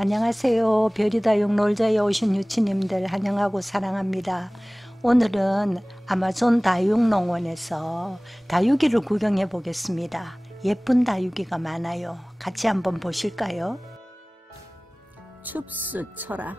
안녕하세요. 별이다 육 놀자에 오신 유치님들 환영하고 사랑합니다. 오늘은 아마존 다육농원에서 다육이를 구경해 보겠습니다. 예쁜 다육이가 많아요. 같이 한번 보실까요? 춥스 철아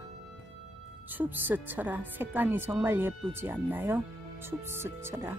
춥스 철아 색감이 정말 예쁘지 않나요? 춥스 철아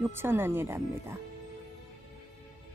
6천원이랍니다.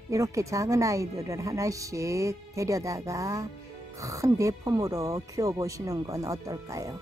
이렇게 작은 아이들을 하나씩 데려다가 큰 대품으로 키워보시는 건 어떨까요?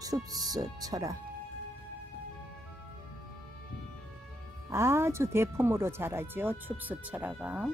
춥스 철학. 아주 대품으로 자라죠 춥스 철화가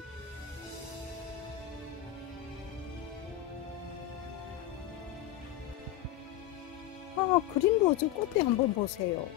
아 그린 로즈 꽃대 한번 보세요.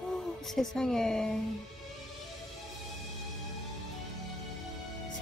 어, 세상에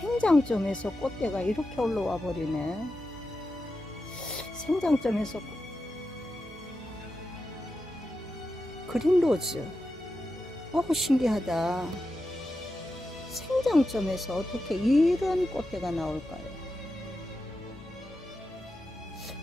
생장점에서 꽃대가 이렇게 올라와 버리네. 생장점에서 그린로즈. 어우 신기하다. 생장점에서 어떻게 이런 꽃대가 나올까요?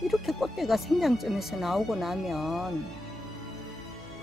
이렇게 꽃대가 생장점에서 나오고 나면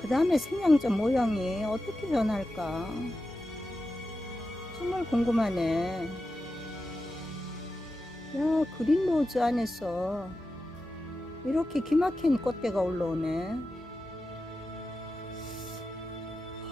그 다음에 생장점 모양이 어떻게 변할까? 정말 궁금하네. 야, 그린로즈 안에서 이렇게 기막힌 꽃대가 올라오네.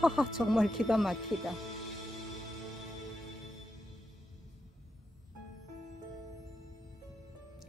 하하, 정말 기가 막히다.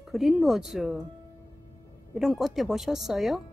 그린로즈. 이런 꽃대 보셨어요?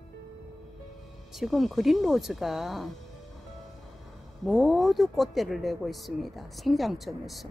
지금 그린로즈가 모두 꽃대를 내고 있습니다. 생장점에서.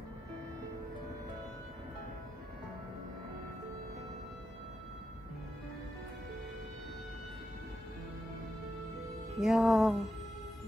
이야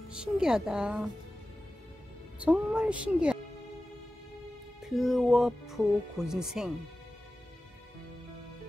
신기하다. 정말 신기하다. 드워프 군생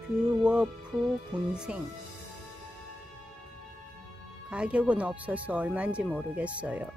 드워프 군생 가격은 없어서 얼마인지 모르겠어요.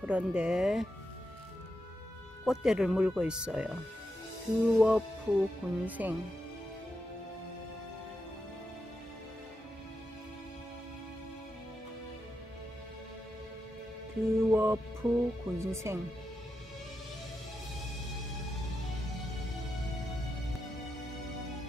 그런데 꽃대를 물고 있어요. 드워프 군생 드워프 군생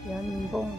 연봉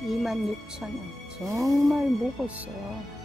26,000원 정말 무었어요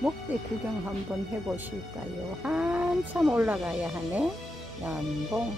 목대 구경 한번 해보실까요? 한참 올라가야 하네. 연봉.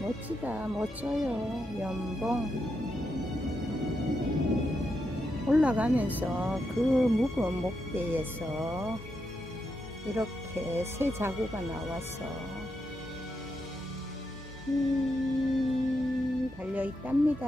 멋지다. 멋져요. 연봉. 올라가면서 그 묵은 목대에서 이렇게 새 자구가 나와서 음, 달려있답니다.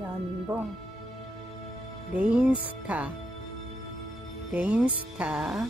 연봉. 레인스타 레인스타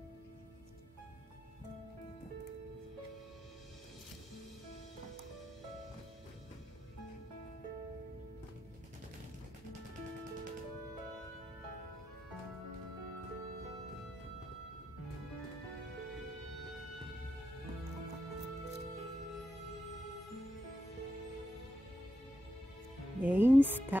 레인스타.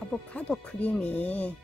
아보카도 크림이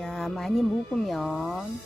야 많이 묵으면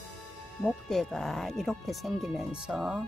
목대가 이렇게 생기면서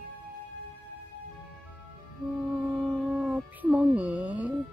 어, 피멍이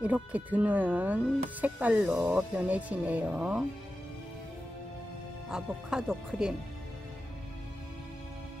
이렇게 드는 색깔로 변해지네요. 아보카도 크림.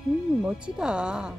음 멋지다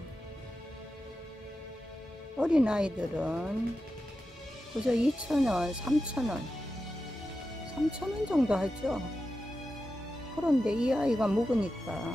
어린아이들은 그저 2,000원, 3,000원, 3,000원 정도 하죠. 그런데 이 아이가 묵으니까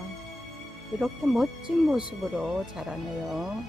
이렇게 멋진 모습으로 자라네요.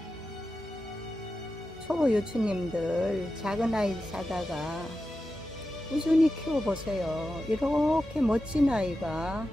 초보 유치님들 작은 아이 사다가 꾸준히 키워보세요. 이렇게 멋진 아이가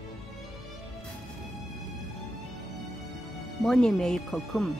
Money Maker 금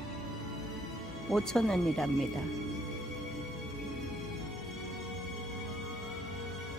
5천원이랍니다.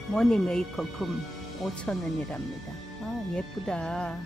Money Maker 금 5천원이랍니다. 아 예쁘다.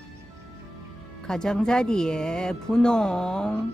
가장자리에 분홍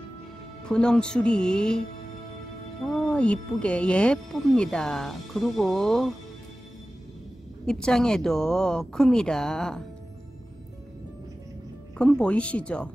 분홍 줄이 어, 이쁘게 예쁩니다. 그리고 입장에도 금이라 금 보이시죠?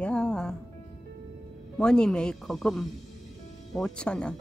야 Money Maker 금 5천원.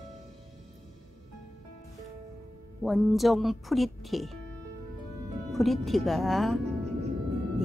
원종 Pretty. Pretty가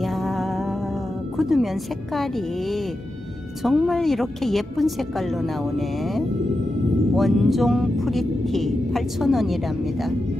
야 굳으면 색깔이 정말 이렇게 예쁜 색깔로 나오네. 원종 Pretty 8,000원이랍니다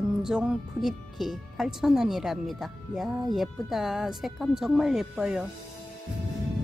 원종 Pretty 8,000원이랍니다. 야 예쁘다. 색감 정말 예뻐요.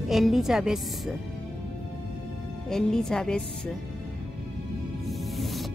엘리자베스 엘리자베스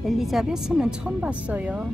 엘리자베스는 처음 봤어요.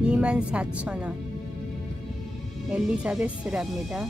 24,000원 엘리자베스랍니다.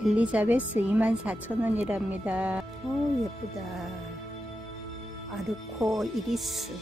엘리자베스 24,000원이랍니다. 오 예쁘다. 아르코 이리스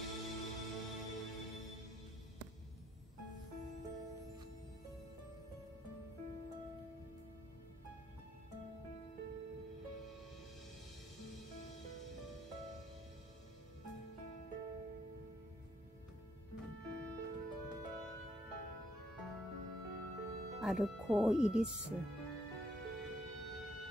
아르코 이리스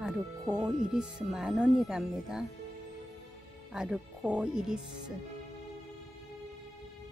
아르코 이리스 만원이랍니다. 아르코 이리스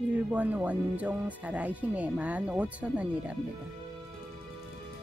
일본 원종 사라힘에 15,000원이랍니다.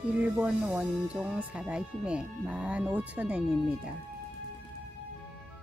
일본 원종 사라힘에 15,000원입니다.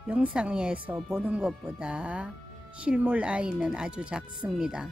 영상에서 보는 것보다 실물 아이는 아주 작습니다.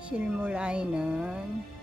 실물 아이는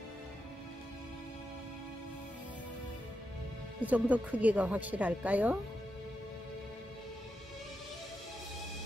이 정도 크기가 확실할까요?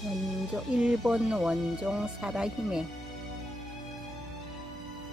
원종, 일본 원종 사라힘에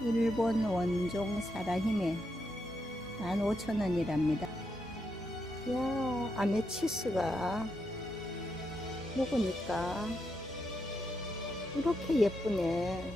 일본 원종 사라힘에 15,000원이랍니다. 야 아메치스가 먹으니까 이렇게 예쁘네.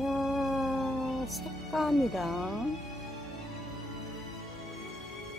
야 색감이랑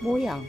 모양.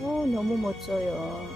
어, 너무 멋져요.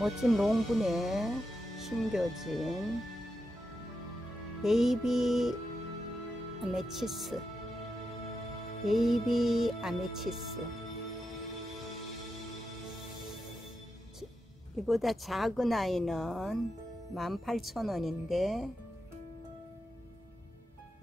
멋진 롱분에 숨겨진 Baby Amethyst. Baby Amethyst. 이보다 작은 아이는 18,000원인데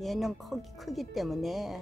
얘는 크기, 크기 때문에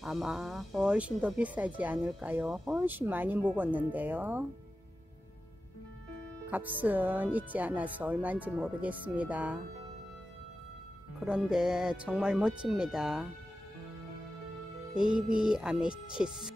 아마 훨씬 더 비싸지 않을까요? 훨씬 많이 묵었는데요. 값은 있지 않아서 얼마인지 모르겠습니다. 그런데 정말 멋집니다. Baby Amethyst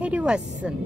해리 왓슨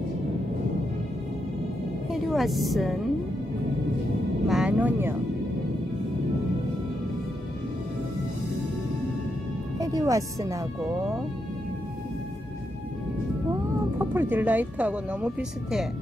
해리 왓슨 만원이요. 해리 왓슨하고. 어, Purple Delight하고 너무 비슷해.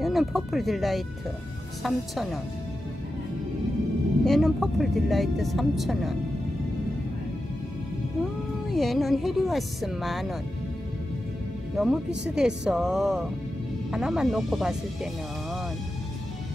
얘는 Purple Delight 3,000원. 얘는 Purple Delight 3,000원. 어, 얘는 해리 왓슨 만원. 너무 비슷해서 하나만 놓고 봤을 때는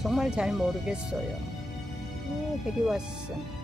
정말 잘 모르겠어요. 오, 별이 왔어.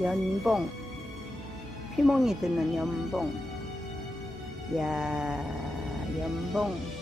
연봉. 피멍이 드는 연봉. 야, 연봉.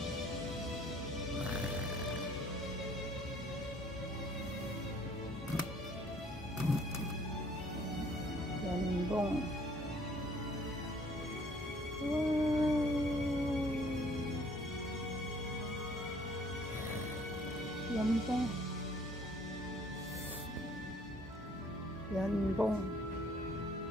연봉.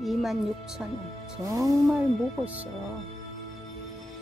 26,000원. 정말 먹었어.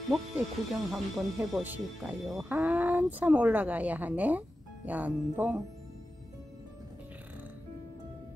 목대 구경 한번 해보실까요? 한참 올라가야 하네. 연봉.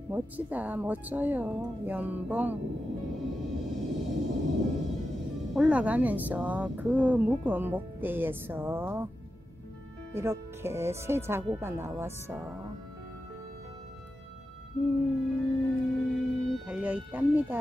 멋지다. 멋져요. 연봉. 올라가면서 그 묵은 목대에서 이렇게 새 자구가 나왔어. 음, 달려있답니다.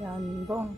연봉.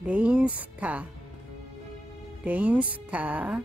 레인스타. 레인스타.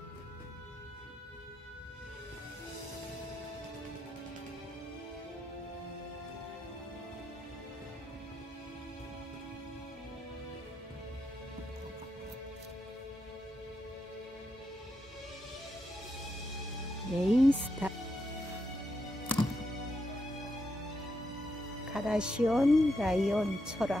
가라시온 라이온 철화.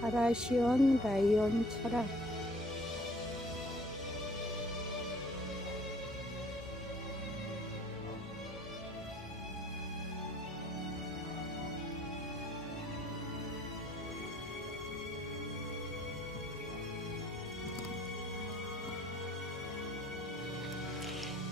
가라시온 라이온 철화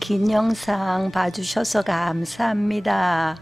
긴 영상 봐주셔서 감사합니다.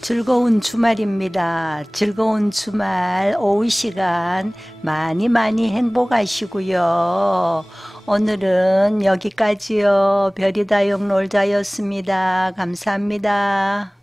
즐거운 주말입니다. 즐거운 주말 오후 시간 많이 많이 행복하시고요. 오늘은 여기까지요. 별이다용 놀자였습니다. 감사합니다.